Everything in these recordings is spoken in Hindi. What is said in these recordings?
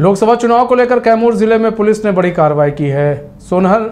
लोकसभा चुनाव को लेकर कैमूर ज़िले में पुलिस ने बड़ी कार्रवाई की है। सोनहर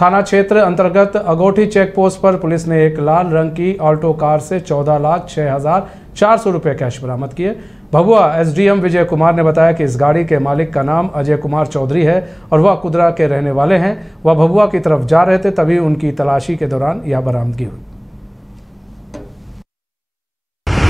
थाना क्षेत्र अंतर्गत अगोठी चेक पोस्ट पर पुलिस ने एक लाल रंग की ऑल्टो कार से चौदह लाख छह हज़ार चार सौ रुपये कैश बरामद किए। भभुआ एसडीएम विजय कुमार ने बताया कि इस गाड़ी के मालिक का नाम अजय कुमार चौधरी है और वह कुदरा के रहने वाले हैं। वह भभुआ की तरफ़ जा रहे थे तभी उनकी तलाशी के दौरान यह बरामदगी हुई।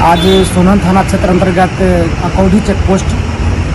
आज सोनन थाना क्षेत्र अंतर्गत अकौडी चेक पोस्ट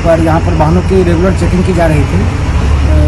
पर यहाँ पर वाहनों की रेगुलर चेकिंग की जा रही थी।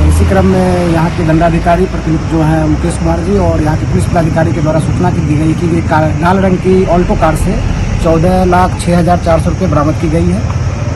इसी क्रम में यहाँ के दंडाधिकारी प्रतिनिधि जो हैं, मुकेश कुमार जी और यहाँ के पुलिस पदाधिकारी के द्वारा सूचना की दी गई कि ये कार, लाल रंग की ऑल्टो कार से चौदह लाख छः हज़ार चार सौ रुपये बरामद की गई है।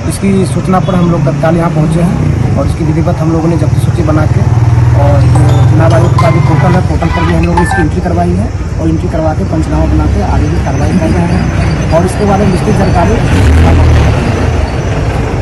इसकी सूचना पर हम लोग तत्काल यहाँ पहुँचे हैं और इसकी विधिवत हम लोगों ने जब्त सूची बना के और चुनाव आयोग का जो पोर्टल है पोर्टल पर भी हम लोगों ने इसकी एंट्री करवाई है और एंट्री करवा के पंचनामा बना के आगे भी कार्रवाई कर रहे हैं। और इसके बारे में विस्तृत जानकारी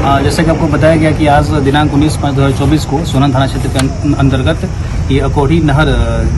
जैसे कि आपको बताया गया कि आज दिनांक उन्नीस पाँच दो को सोनन थाना क्षेत्र के अं- अंतर्गत ये अकोढ़ी नहर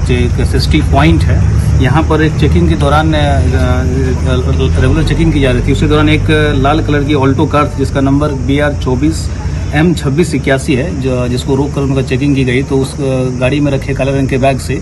जो एक सेफ्टी पॉइंट है, यहाँ पर एक चेकिंग के दौरान रेगुलर चेकिंग की जा रही थी। उसी दौरान एक लाल कलर की ऑल्टो कार थी, जिसका नंबर बी आर चौबीस एम छब्बीस इक्यासी है, जो, जिसको रोक कर उनका चेकिंग की गई। तो उस गाड़ी में रखे काले रंग के बैग से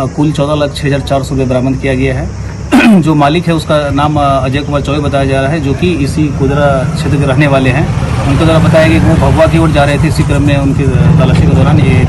कुल चौदह लाख छः हज़ार चार सौ रुपये बरामद किया गया है। जो मालिक है, उसका नाम अजय कुमार चौबे बताया जा रहा है, जो कि इसी कुदरा क्षेत्र के रहने वाले हैं। उनके ज़रा बताया कि वो भगवा की ओर जा रहे थे इसी क्रम में उनकी तलाशी के दौरान ये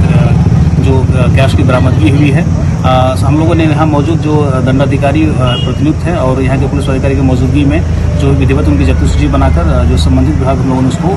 जो कैश की बरामदगी हुई है। अ, हम लोगों ने यहाँ मौजूद जो दंडाधिकारी प्रतिनियुक्त हैं और यहाँ के पुलिस अधिकारी की मौजूदगी में जो विधिवत उनकी जब्ती सूची बनाकर जो संबंधित विभाग हम लोगों ने उसको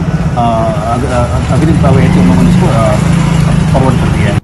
अग्रिम कार्रवाई उन लोगों ने उसको फॉरवर्ड कर दिया है।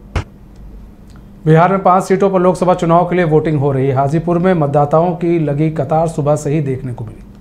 बिहार में पाँच सीटों पर लोकसभा चुनाव के लिए वोटिंग हो रही है। हाजीपुर में मतदाताओं की लगी कतार सुबह से ही देखने को मिली।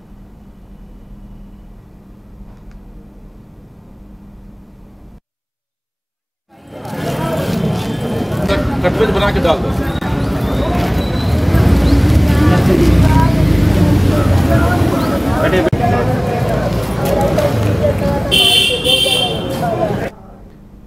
कटलेट बना के डाल दो।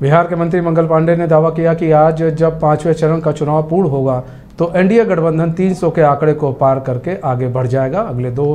बिहार के मंत्री मंगल पांडे ने दावा किया कि आज जब पाँचवें चरण का चुनाव पूर्ण होगा तो एनडीए गठबंधन 300 के आंकड़े को पार करके आगे बढ़ जाएगा। अगले दो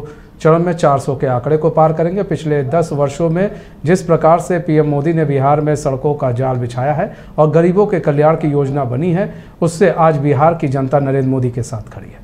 चरण में 400 के आंकड़े को पार करेंगे। पिछले 10 वर्षों में जिस प्रकार से पीएम मोदी ने बिहार में सड़कों का जाल बिछाया है और गरीबों के कल्याण की योजना बनी है, उससे आज बिहार की जनता नरेंद्र मोदी के साथ खड़ी है।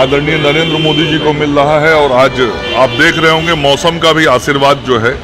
आदरणीय नरेंद्र मोदी जी को मिल रहा है और आज आप देख रहे होंगे, मौसम का भी आशीर्वाद जो है,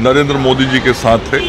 नरेंद्र मोदी जी के साथ है।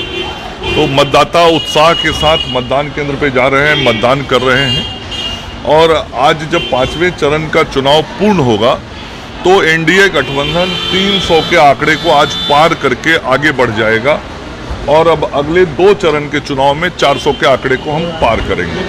तो मतदाता उत्साह के साथ मतदान केंद्र पे जा रहे हैं, मतदान कर रहे हैं। और आज जब पाँचवें चरण का चुनाव पूर्ण होगा तो एनडीए गठबंधन 300 के आंकड़े को आज पार करके आगे बढ़ जाएगा और अब अगले दो चरण के चुनाव में 400 के आंकड़े को हम पार करेंगे।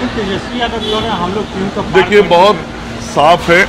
देखिए बहुत साफ़ है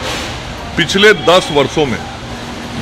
पिछले दस वर्षों में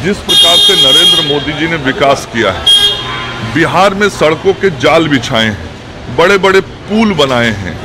जिस प्रकार से नरेंद्र मोदी जी ने विकास किया है बिहार में सड़कों के जाल बिछाए हैं बड़े बड़े पुल बनाए हैं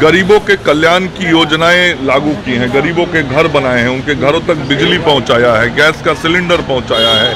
गरीबों के कल्याण की योजनाएँ लागू की हैं, गरीबों के घर बनाए हैं, उनके घरों तक बिजली पहुँचाया है, गैस का सिलेंडर पहुँचाया है,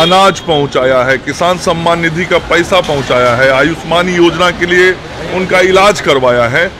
अनाज पहुँचाया है, किसान सम्मान निधि का पैसा पहुँचाया है, आयुष्मान योजना के लिए उनका इलाज करवाया है।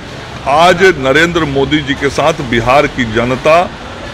आज नरेंद्र मोदी जी के साथ बिहार की जनता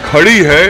खड़ी है।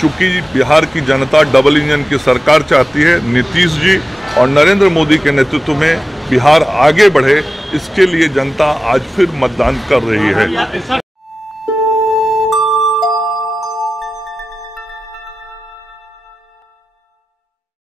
चूँकि बिहार की जनता डबल इंजन की सरकार चाहती है, नीतीश जी और नरेंद्र मोदी के नेतृत्व में बिहार आगे बढ़े इसके लिए जनता आज फिर मतदान कर रही है।